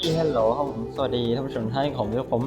ที่ฮัลโหลครับผมสวัสดีท่านผู้ชมท่านของผม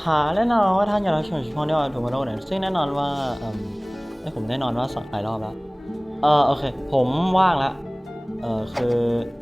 ผาแน่นอนว่าท่านอยากรับชมช่องนี้ว่าถูกมาโลกเนี่ยซึ่งแน่นอนว่าเอ่อให้ผมแน่นอนว่าสองหลายรอบแล้วเออโอเค ผมว่างแล้วเออคือ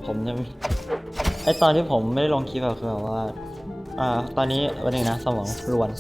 ผมจะไอตอนที่ผมไม่ได้ลงคลิปอะคือแบบว่าอ่าตอนนี้วันหนึงนะสมองรวน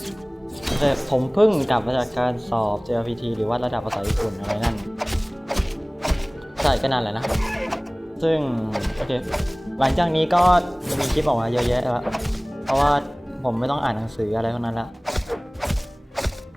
โอเคผมเพิ่งกลับมาจากการสอบ JLPT หรือว่าระดับภาษาญี่ปุ่นอะไรนั่นใช่ก็นานแล้วนะ ซึ่งโอเคหลังจากนี้ก็ มีคลิปออกมาเยอะแยะแล้วเพราะว่าผมไม่ต้องอ่านหนังสืออะไรพวกนั้นละ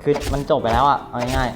คือมันจบไปแล้วอะเอาง่าย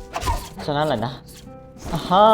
ๆฉะนั้นแหละนะฮ่า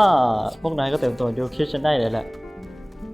พวกนายก็เต็มตัวดูคลิปฉันได้เลยแหละ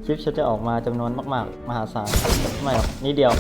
คลิปฉันจะออกมาจำนวนมาก ๆ มหาศาลไม่หรอกนิดเดียว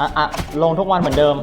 อะอะลงทุกวันเหมือนเดิม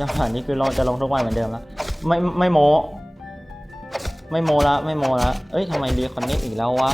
จังหวะนี้คือเราจะลงทุกวันเหมือนเดิมแล้วไม่ไม่โม ไม่โมละไม่โมละเอ้ยทำไมรีคอนเนคอีกแล้ววะ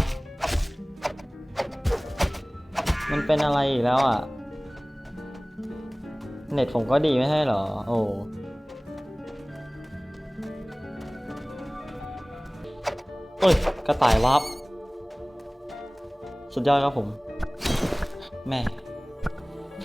มันเป็นอะไรอีกแล้วอะ เน็ตผมก็ดีไม่ใช่หรอ โอ้เอ้ย กระต่ายวับ สุดยอดครับผม แม่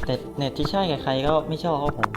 แต่เน็ตที่ใช่กับใครก็ไม่ชอบครับผม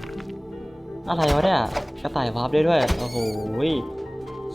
อะไรวะเนี่ย กระต่ายวับได้ด้วย โอ้โห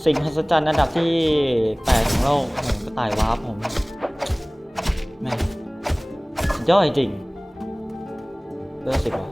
สิ่งมหัศจรรย์อันดับที่แปดของโลกผมกระต่ายวาร์ปผม แม่ ยอดจริงเลือกสิบวะ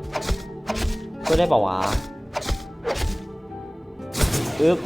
ช่วยได้เปล่าวะอึ๊บ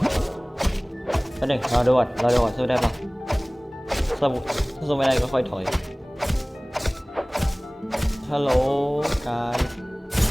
แล้วหนึ่งรอดูก่อนรอดูก่อนสู้ได้ปะสู้ถ้าสู้ไม่ได้ก็ค่อยถอยฮัลโหลกาย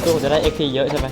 สู้จะได้ XP เยอะใช่ไหม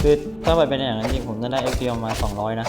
คือถ้าไปเป็นอย่างนั้นจริงผมจะได้ XP ประมาณ200 นะ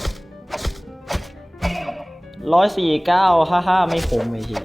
ร้อยสี่เก้าห้าห้าไม่คุ้มไอ้ที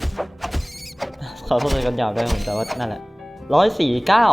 ขอโทษในกันหยาบด้วยผมแต่ว่านั่นแหละร้อยสี่เก้า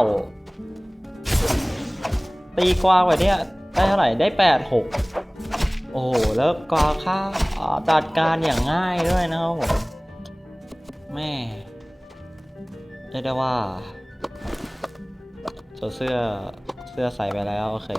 ตีกวางแบบเนี้ยได้เท่าไหร่ได้แปดหกโอ้โหแล้วกวางค่าจัดการอย่างง่ายด้วยนะครับผมแม่เรียกได้ว่าส่เสื้อเสื้อใส่ไปแล้ว โอเค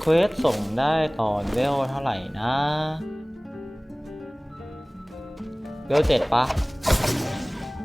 เควสส่งได้ตอนเวลเท่าไหร่นะ เวลเจ็ดปะ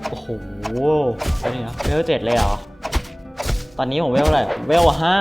โอ้โหอันนี้นะเวลเจ็ดเลยเหรอ ตอนนี้ผมเวลอะไรเวลห้า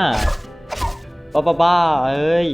บ้าบ้าบ้าเอ้ย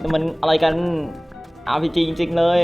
นี่มันอะไรกัน RPG จริง ๆ เลย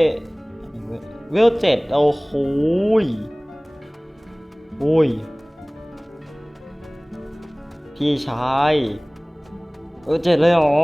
เวลเจ็ดโอ้โหยอุ้ย พี่ชายเออเจ็ดเลยเหรอ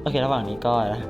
โอเค ระหว่างนี้ก็นะ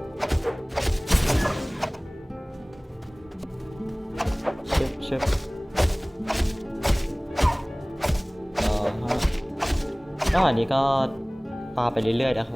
ระหว่างนี้ก็ปาไปเรื่อยๆนะโห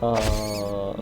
เออ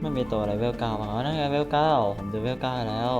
ไม่มีตัวอะไรเวลเก้าอ๋อนั่นไงเวลเก้าผมเจอเวลเก้าแล้ว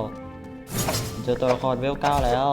เจอตัวละครเวลเก้าแล้ว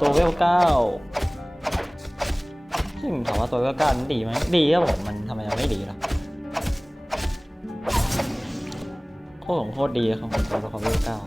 ตัวเวลเก้า ถามว่าตัวเวลเก้านั้นดีไหมดีครับผมมันทำไมยังไม่ดีล่ะโคตรของโคตรดีครับผมตัวละครเวลเก้า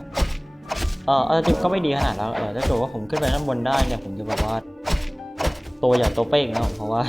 เอออาจริงก็ไม่ดีขนาดแล้วเออถ้าเกิดว่าผมขึ้นไปด้านบนได้เนี่ยผมจะแบบว่า ตัวใหญ่ตัวเป้งนะผมเพราะว่า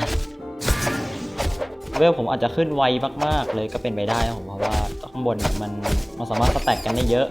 เวลผมอาจจะขึ้นไวมากๆ เลยก็เป็นไปได้ครับผมเพราะว่าข้างบนเนี่ยมันมันสามารถสแต็กกันได้เยอะ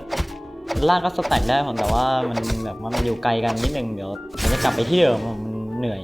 ล่างก็สแต็กได้ผมแต่ว่ามันแบบว่ามันอยู่ไกลกันนิดนึงเดี๋ยวมันจะกลับไปที่เดิมมันเหนื่อย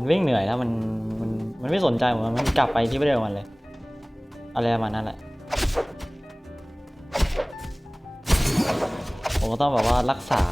มันวิ่งเหนื่อยแล้วมันมันมันไม่สนใจผมมันกลับไปที่เดิมมันเลยอะไรประมาณนั้นแหละผมก็ต้องแบบว่ารักษา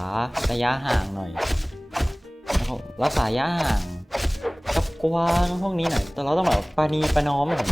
ระยะห่างหน่อยนะครับผมรักษาระยะห่างกับกวางพวกนี้หน่อยแต่เราต้องแบบปานีประนอมอะผม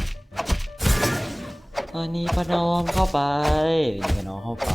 ปานีประนอมเข้าไปปานีปนอมเข้าไป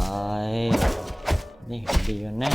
นี่ดีกันแน่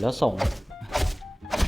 แล้วส่ง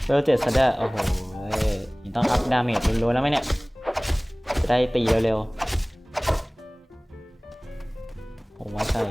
เบอร์เจ็ดซะได้วยโอ้โหนี่ต้องอัพดาเมจรัวๆแล้วไหมเนี่ย จะได้ตีเร็วๆ ผมว่าใช่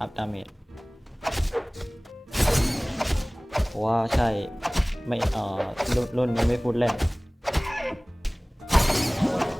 อัพดาเมจเพราะว่าใช่ ไม่เอ่อรุ่นรุ่นนี้ไม่พูดเล่น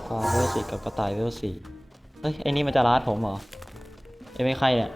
กวางเวลสี่กับกระต่ายเวลสี่เฮ้ย ไอ้นี่มันจะรัดผมเหรอไอ้ไม่ใครเนี่ย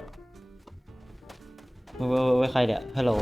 ไม่ไม่ไม่ไม่ใครเนี่ยฮัลโหล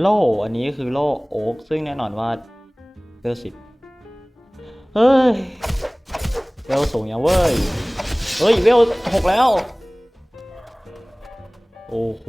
โล่อันนี้คือโล่โอ๊กซึ่งแน่นอนว่าเวลสิบเฮ้ยเวลสูงยังเว้ย เฮ้ยเวลหกแล้ว โอ้โห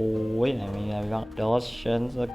ไหนมีอะไรบ้าง Dodge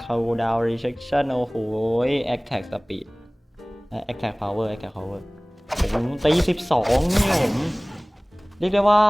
Cooldown Rejection โอ้โห Attack Speed Attack Power Attack Power ผมตี12นี่ผมเรียกได้ว่า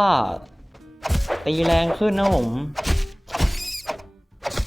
ตีแรงขึ้นนะผม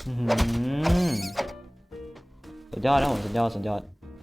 อื้อหือ สุดยอดนะผมสุดยอดสุดยอด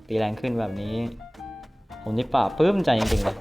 ตีแรงขึ้นแบบนี้ ผมนี่ป่าปื้มใจจริงๆเลย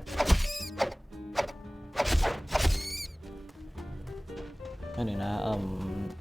ไม่หนึ่งนะเอ่ม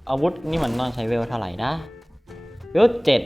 อาวุธนี่มันต้องใช้เวลเท่าไหร่นะเวลเจ็ด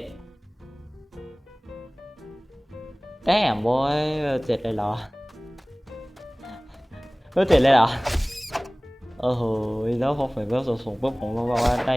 แต้มบอยเวลเจ็ดเลยเหรอเวลเจ็ดเลยเหรอโอ้โหแล้วพอเปิดเวลสูงๆปุ๊บผมก็บอกว่าได้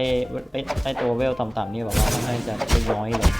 ได้ตัวเวลต่ำๆนี่แบบว่าค่อนข้างจะเป็นน้อยเลย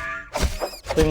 ซึ่ง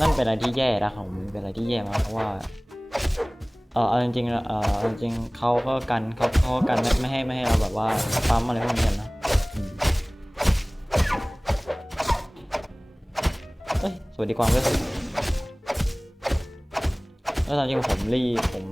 นั่นเป็นอะไรที่แย่นะของผมเป็นอะไรที่แย่มากเพราะว่า เออเอาจริงๆเออเอาจริงๆเขาก็กันเขาเขาก็กันไม่ไม่ให้ไม่ให้เราแบบว่าปั๊มอะไรพวกนี้นะเอ้ยสวัสดีกวางด้วยแล้วตามจริงผมรีผม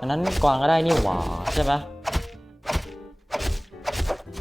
อันนั้นกวางก็ได้นี่หว่าใช่ปะ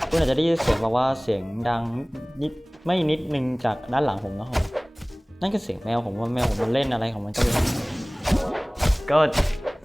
คุณอาจจะได้ยินเสียงแบบว่าเสียงดังนิดไม่นิดนึงจากด้านหลังผมนะครับนั่นคือเสียงแมวผมว่าแมวผมมันเล่นอะไรของมันก็ไม่รู้ก็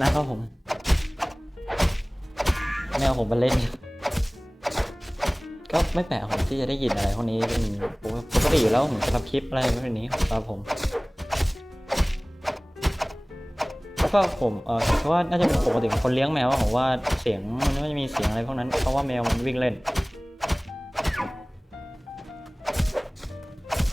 นะครับผม แมวผมมาเล่น ก็ไม่แปลกผมที่จะได้ยินอะไรพวกนี้เป็นปกติอยู่แล้วผมจะทำคลิปอะไรแบบนี้ของตัวผมแล้วก็ผมเออว่าน่าจะเป็นปกติของคนเลี้ยงแมวผมว่าเสียงมันไม่จะมีเสียงอะไรพวกนั้นเพราะว่าแมวมันวิ่งเล่น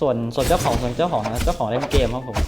ส่วนส่วนเจ้าของส่วนเจ้าของนะเจ้าของเล่นเกมครับผม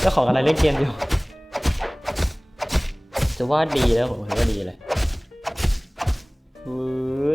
เจ้าของอะไรเล่นเกมอยู่จะว่าดีแล้วผมถือว่าดีเลยฟื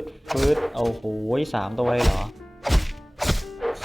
ดฟืดโอ้โหสามตัวเลยเหรอ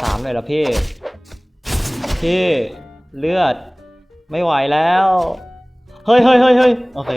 สามเลยเหรอพี่ พี่เลือดไม่ไหวแล้ว เฮ้ยเฮ้ยเฮ้ยเฮ้ยโอเค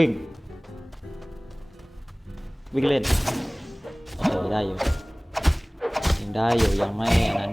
วิ่ง วิ่งเล่นโอเคได้อยู่ยังได้อยู่ยังไม่อันนั้น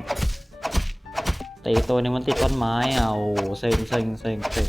แต่อีกตัวนึงมันติดต้นไม้อะโอ้โหเซ็งเซ็งเซ็งเซ็ง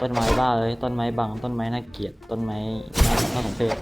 ต้นไม้บ้าเลยต้นไม้บังต้นไม้น่าเกลียดต้นไม้น่าน่าสงเพช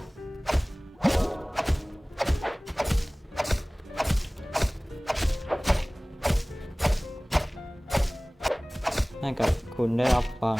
ให้กับคุณได้รับฟัง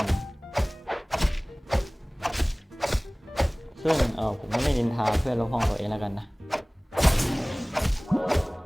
ซึ่งเออผมไม่ได้นินทาเพื่อนร่วมห้องตัวเองแล้วกันนะ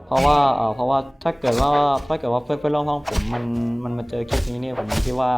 เพราะว่าเออเพราะว่าถ้าเกิดว่าถ้าเกิดว่าเพื่อนเพื่อนร่วมห้องผมมันมันมาเจอคลิปนี้เนี่ยผมคิดว่า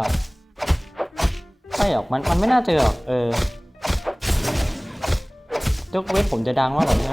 ไม่หรอกมันมันไม่น่าเจอหรอกเออยกเว้นผมจะดังมากกว่านี้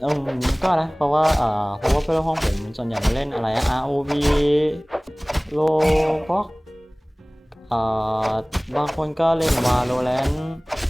เออก็นะเพราะว่าเออเพราะว่าเพื่อนร่วมห้องผมส่วนใหญ่มาเล่นอะไรอะ ROV โลบ็อกเออบางคนก็เล่น Valorant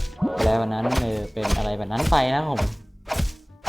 แแล้ววันนั้นเออเป็นอะไรแบบนั้นไปนะผม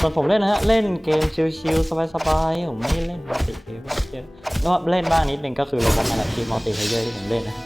ส่วนผมเล่นนะฮะเล่นเกมชิลๆสบายๆผมไม่เล่นมัลติเพลเยอร์เยอะก็เล่นบ้างนิดนึงก็คือระบบอะไรที่มัลติเพลเยอร์ที่ผมเล่นนะ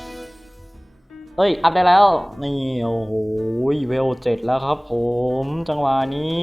เอ้ยอัพได้แล้วนี่โอ้โหเวลเจ็ดแล้วครับผมจังหวะนี้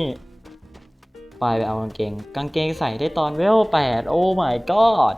ไปไปเอากางเกงกางเกงใส่ได้ตอนเวลแปดโอ้ my god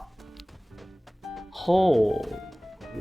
โห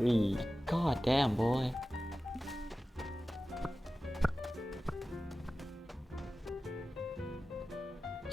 วี god damn boy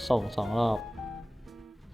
ส่งสองรอบ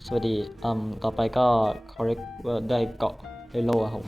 สวัสดีอืมต่อไปก็ correct ได้เกาะได้โล่ครับผม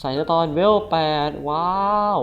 ใส่ตอนเวลแปดว้าว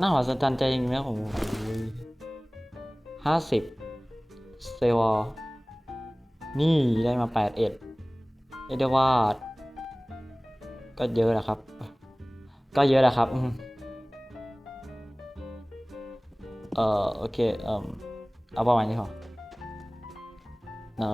น่าหัศจรรย์ใจจริงนะผมห้าสิบเซวอนี่ได้มาแปดเอ็ดเรียกได้ว่าก็เยอะแหละครับ ก็เยอะแหละครับ เอ่อ โอเค เอ่ม เอาประมาณนี้พอไหน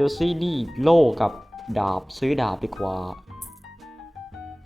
ดูซินี่โล่กับดาบซื้อดาบดีกว่า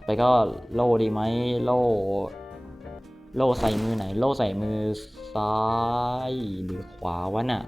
ไปก็โล่ดีไหมโล่ โล่ใส่มือไหน โล่ใส่มือซ้ายหรือขวาวะน่ะ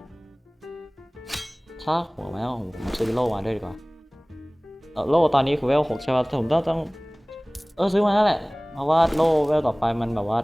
ถ้าหัวแม่ผมผมซื้อโล่มาด้วยดีกว่าโล่ตอนนี้คือเวลหกใช่ป่ะแต่ผมต้องต้อง เออซื้อมาแล้วแหละ เพราะว่าโล่เวลต่อไปมันแบบว่า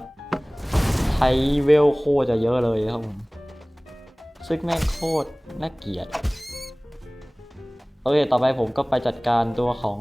ใช้เวลโคจะเยอะเลยครับผม ซึ่งแม่งโคตรน่าเกลียดโอเค ต่อไปผมก็ไปจัดการตัวของ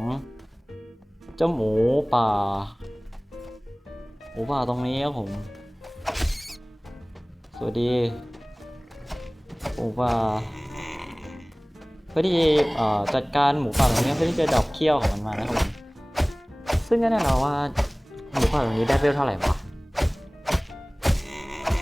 เจ้าหมูป่า หมูป่าตรงนี้ครับผม สวัสดี หมูป่า เพื่อที่จะจัดการหมูป่าตรงนี้เพื่อที่จะดอกเขี้ยวของมันมานะครับผม ซึ่งก็แน่นอนว่าหมูป่าตรงนี้ได้เวลเท่าไหร่วะ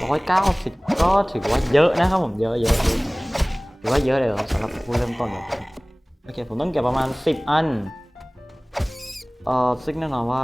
ร้อยเก้าสิบ ก็ถือว่าเยอะนะครับผมเยอะเยอะถือว่าเยอะเลยเหรอสำหรับผู้เริ่มต้นแบบโอเคผมต้องเก็บประมาณสิบอัน เอ่อซึ่งแน่นอนว่า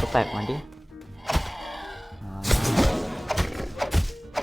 จะแตกมันดิอ่า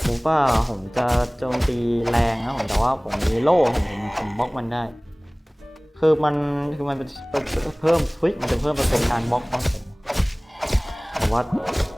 หมูป่าผมจะโจมตีแรงนะผมแต่ว่าผมมีโล่ผมผมผมบล็อกมันได้ คือมันคือมันเป็นเพิ่มเฮ้ยมันจะเพิ่มเปอร์เซ็นต์การบล็อกของผมแต่ว่า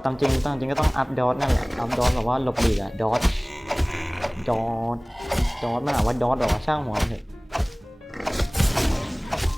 ตามจริงตามจริงก็ต้องอัพดอทนั่นแหละอัพดอทแบบว่าหลบหลีกอะดอทดอทดอทมันอ่าว่าดอทแบบว่าช่างหัวมันเถอะ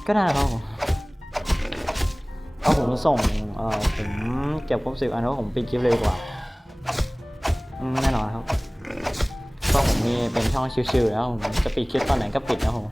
ก็ได้ครับผมเอาผมส่งเอ่อผมเก็บครบสิบอันแล้วผมปิดคลิปเลยดีกว่าแน่นอนครับเพราะผมมีเป็นช่องชิวๆแล้วผมจะปิดคลิปตอนไหนก็ปิดนะผม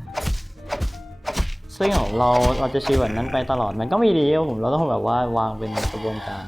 ซึ่งของเราเราจะชิวแบบนั้นไปตลอดมันก็ไม่ดีครับผมเราต้องแบบว่าวางเป็นกระบวนการ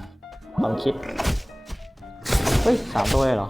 ความคิด เฮ้ยสามตัวเลยเหรอ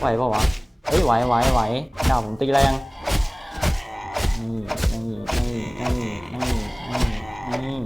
ไหวปะวะ เฮ้ยไหวไหวไหวดาวผมตีแรง นี่นี่นี่นี่นี่นี่นี่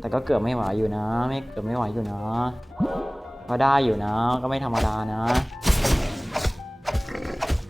แต่ก็เกือบไม่ไหวอยู่นะ ไม่เกือบไม่ไหวอยู่นะก็ได้อยู่นะ ก็ไม่ธรรมดานะ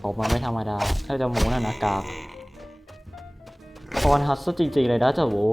ผมมันไม่ธรรมดา ถ้าจะหมูน่ะนะกากพรฮัตซะจริงๆเลยนะเจ้าหมู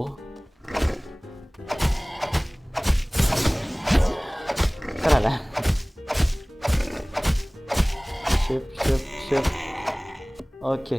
โอเค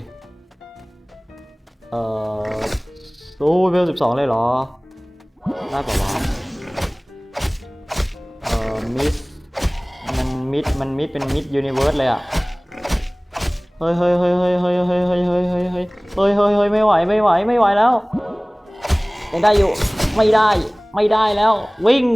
เอ่อโอ้เวลสิบสองเลยเหรอ ได้ป่าวะเอ่อ มิด มันมิด มันมิด เป็นมิดยูนิเวิร์สเลยอะ เฮ้ยเฮ้ยเฮ้ยเฮ้ยเฮ้ยเฮ้ยเฮ้ยเฮ้ยเฮ้ยเฮ้ยเฮ้ยเฮ้ยเฮ้ยไม่ไหว ไม่ไหว ไม่ไหวแล้วยังได้อยู่ ไม่ได้ ไม่ได้แล้ว วิ่ง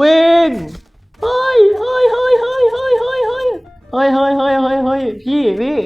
วิ่ง เฮ้ยเฮ้ยเฮ้ยเฮ้ยเฮ้ยเฮ้ยเฮ้ยเฮ้ยเฮ้ยเฮ้ยเฮ้ยพี่พี่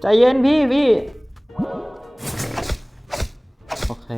ใจเย็นพี่พี่ โอเค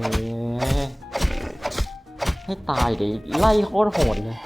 ให้ตายดิไล่โคตรโหดเลย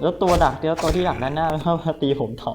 แล้วตัวดักเดียวตัวที่ดักด้านหน้าเข้ามาตีผมต่อ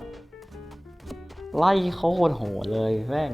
ไล่เขาโคตรโหดเลยแม่ง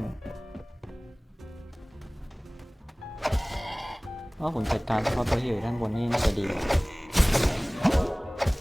ว่าผมจัดการเฉพาะตัวที่อยู่ด้านบนนี่น่าจะดี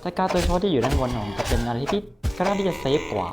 จัดการตัวเฉพาะที่อยู่ด้านบนของจะเป็นอะไรที่ก็น่าที่จะเซฟกว่า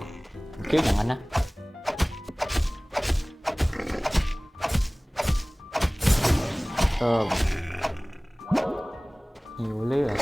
คิดอย่างนั้นนะ เติมหิวเลือด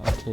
โอเค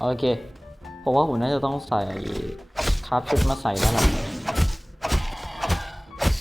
โอเคผมว่าผมน่าจะต้องใส่คราฟชุดมาใส่แล้วล่ะ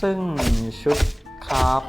ซึ่งชุดคราฟ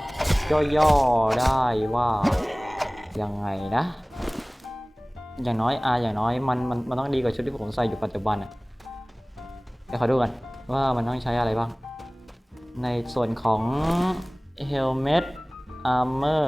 ย่อๆได้ว่ายังไงนะ อย่างน้อยอาอย่างน้อยมันมันมันต้องดีกว่าชุดที่ผมใส่อยู่ปัจจุบันอะเดี๋ยวขอดูกันว่ามันต้องใช้อะไรบ้าง ในส่วนของ helmet armor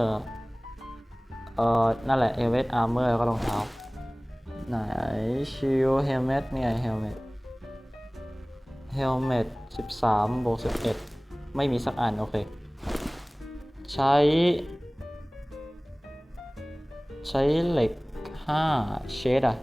เอ่อ นั่นแหละ helmet armor แล้วก็รองเท้า ไหน shield helmet เนี่ย helmet helmet 13บวก11 ไม่มีสักอัน โอเค ใช้ ใช้เหล็ก 5เชดอะ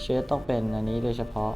เชดต้องเป็นอันนี้โดยเฉพาะ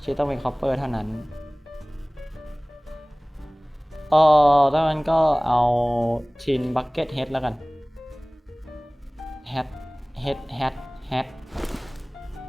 เชดต้องเป็นคอปเปอร์เท่านั้นเออถ้างั้นก็เอาชินบักเก็ตเฮดแล้วกันแฮดเฮดแฮดแฮด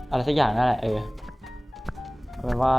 อะไรสักอย่างนั่นแหละเออเป็นว่า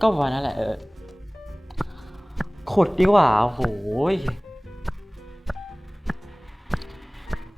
ก็ประมาณนั้นแหละเออขุดดีกว่าโอ้โหย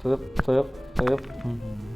ฟึบฟึบฟ ปึ๊บอืม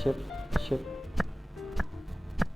ชึบชึบ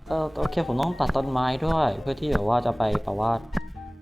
เออโอเคผมต้องตัดต้นไม้ด้วย เพื่อที่แบบว่าจะไปแบบว่า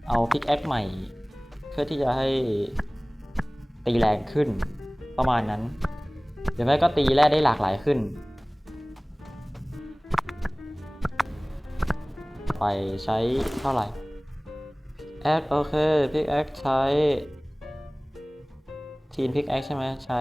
เอาพิกแอคใหม่ เพื่อที่จะให้ตีแรงขึ้น ประมาณนั้นหรือไม่ก็ตีแร่ได้หลากหลายขึ้น ไปใช้เท่าไหร่แอคโอเคพิกแอคใช้ ทีนพิกแอคใช่ไหมใช้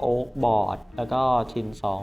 โอ๊กบอร์ดแล้วก็ทีนสอง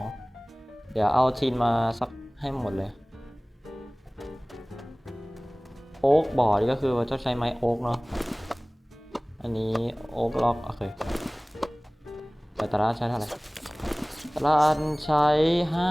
เดี๋ยวเอาทีนมาสักให้หมดเลยโอ๊กบอร์ดก็คือว่าจะใช้ไม้โอ๊กเนาะอันนี้โอ๊กล็อกโอเคแต่ตาราใช้เท่าไหร่ตาราใช้ห้า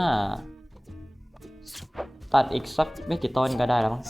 ตัดอีกสักไม่กี่ต้นก็ได้แล้วมั้ง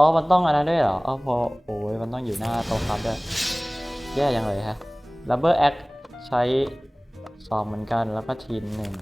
อ๋อ มันต้องอันนั้นด้วยเหรอ อ๋อพอโอ้ย มันต้องอยู่หน้าโต๊ะครับด้วย แย่ยังเลยฮะ Rubber Act ใช้สองเหมือนกัน แล้วก็ทีนหนึ่ง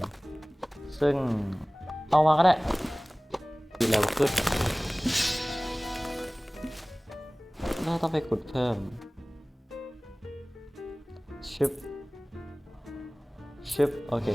ซึ่งเอามาก็ได้ดีเร็วขึ้นน่าต้องไปขุดเพิ่ม ชึบ ชึบ โอเค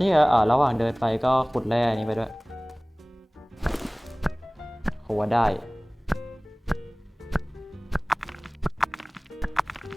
นี่เออ่าระหว่างเดินไปก็ขุดแร่นี้ไปด้วย ผมว่าได้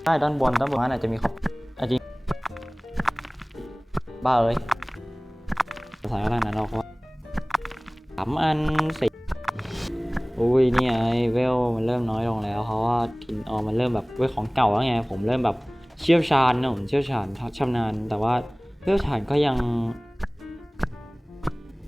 ได้ด้านบนด้านบนนั้นอาจจะมีขอบอาจริงบ้าเอ้ยสถานการนั้นเราก็สามอันสี่อุ้ยนี่ไงเวลมันเริ่มน้อยลงแล้ว เพราะว่ากินออมันเริ่มแบบเวลของเก่าแล้วไง ผมเริ่มแบบเชี่ยวชาญนะผมเชี่ยวชาญชำนาญแต่ว่าเชี่ยวลฐานก็ยัง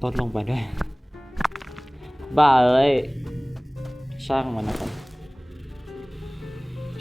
ลดลงไปด้วย บ้าเอ้ยช่างมันนะครับ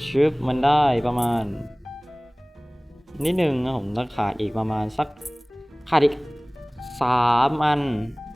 ชึบมันได้ประมาณ นิดหนึ่งนะผมต้องขาดอีกประมาณสักขาดอีกสามอัน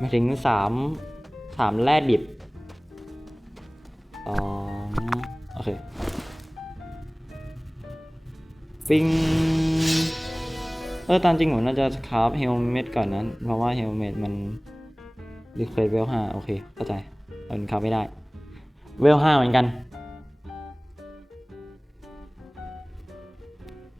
มาถึงสามสามแร่ดิบสองโอเคปิงเออตามจริงผมน่าจะคราฟเฮลเมตก่อนนั้นเพราะว่าเฮลเมตมัน รีเควสเวลห้าโอเค เข้าใจมันคราไม่ได้ เวลห้าเหมือนกัน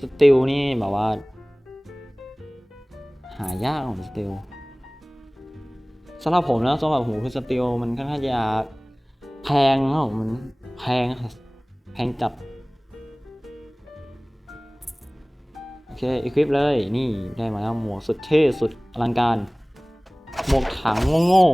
สติลนี่แบบว่า หายากของสติลสำหรับผมนะสำหรับผมคือสติลมันค่อนข้างจะแพงครับผมมันแพงแพงจัดโอเคอีควิปเลยนี่ได้มาแล้วหมวกสุดเท่สุดอลังการ หมวกถังโง่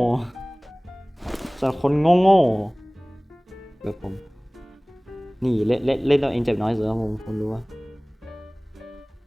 ๆสำหรับคนโง่ๆแบบผม นี่เล่นเล่นเล่นตัวเองเจ็บน้อยสุดครับผมผมรู้ว่า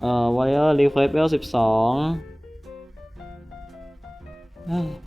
เอ่อวอลเลอร์รีเควสเวลสิบสอง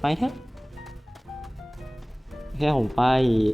ไปเถอะแค่ผมไป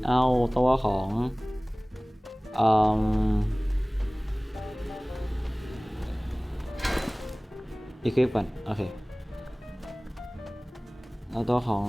เอาตัวของอืมอีควิปก่อน โอเค เอาตัวของ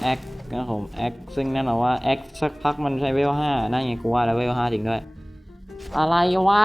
แอคนะผมแอคซึ่งแน่นอนว่าแอคสักพักมันใช้เวลห้านั่นไงกูว่าแล้วเวลห้าจริงด้วย อะไรวะ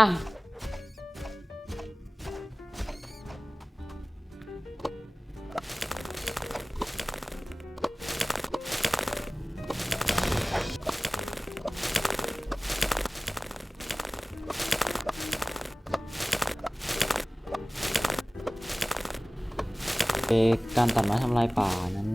การตัดไม้ทำลายป่านั้น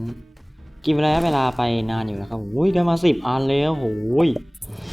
กินระยะเวลาไปนานอยู่นะครับอุ้ยได้มาสิบอันแล้วโอ้ย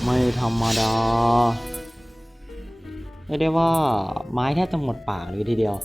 ไม่ธรรมดาเรียกได้ว่าไม้แทบจะหมดป่าเลยทีเดียว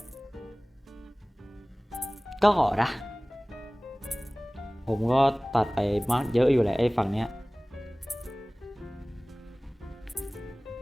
ก็นะผมก็ตัดไปมากเยอะอยู่แหละไอ้ฝั่งเนี้ย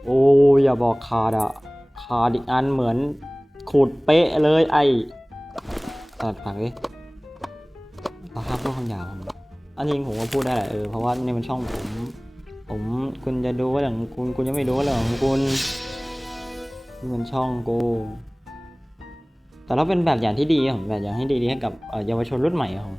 โอ้ยอย่าบอกขาดอะขาดอีกอันเหมือนขูดเป๊ะเลยไอ้ ตัดผักดิเราห้ามพูดคำหยาบผมอันจริงผมก็พูดได้แหละเออเพราะว่านี่มันช่องผม ผมคุณจะดูว่าเรื่องคุณคุณจะไม่ดูว่าเรื่องของคุณนี่มันช่องกูแต่เราเป็นแบบอย่างที่ดีผมแบบอย่างให้ดีๆให้กับเยาวชนรุ่นใหม่ของ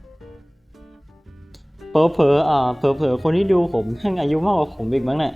เผลอเผลอๆอ่าเผลอเผลอๆคนที่ดูผมเพิ่งอายุมากกว่าผมอีกมั้งเนี่ย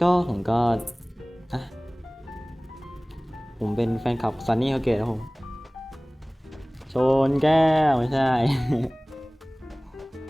ก็ผมก็ผมเป็นแฟนคลับซันนี่เขาเกตนะผม ชนแก้ว ไม่ใช่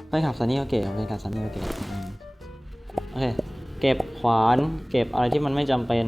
แฟนคลับซันนี่เขาเกตผมแฟนคลับซันนี่เขาเกตอืมโอเค เก็บขวาน เก็บอะไรที่มันไม่จำเป็น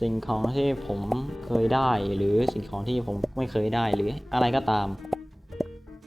สิ่งของที่ผมเคยได้ หรือสิ่งของที่ผมไม่เคยได้ หรืออะไรก็ตาม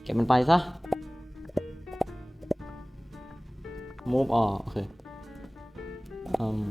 เก็บมันไปซะ move ออกโอเคอืม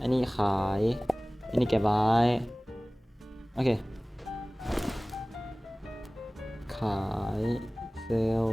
อันนี้ขาย อันนี้เก็บไว้ โอเคายเซล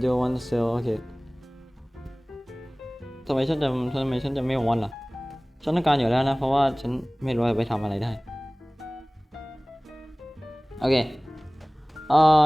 โยนเซลโอเคทำไมฉันจะทำไมฉันจะไม่วันล่ะ ฉันต้องการอยู่แล้วนะ เพราะว่าฉันไม่รู้ว่าไปทำอะไรได้ โอเค เอ่อ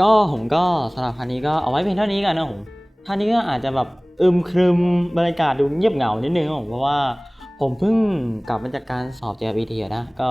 ก็ผมก็สำหรับพันนี้ก็เอาไว้เพียงเท่านี้กันนะผมพันนี้ก็อาจจะแบบอึมครึมบรรยากาศดูเงียบเหงานิดนึงผมเพราะว่าผมเพิ่งกลับมาจากการสอบ JRPT อะนะ ก็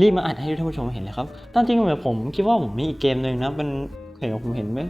รีบมาอัดให้ท่านผู้ชมเห็นเลยครับตามจริงแบบผมคิดว่าผมมีอีกเกมหนึ่งนะมันเห็นผมเห็นไหม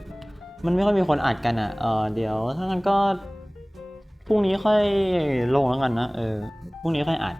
มันไม่ค่อยมีคนอัดกันอะเออเดี๋ยวถ้างั้นก็พรุ่งนี้ค่อยลงแล้วกันนะเออพรุ่งนี้ค่อยอัด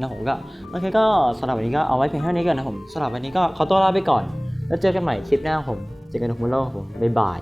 นะผมก็โอเคก็สำหรับวันนี้ก็เอาไว้เพียงเท่านี้ก่อนนะผมสำหรับวันนี้ก็ขอตัวลาไปก่อน แล้วเจอกันใหม่คลิปหน้าผมเจอกันทุกคนโลกผมบ๊ายบาย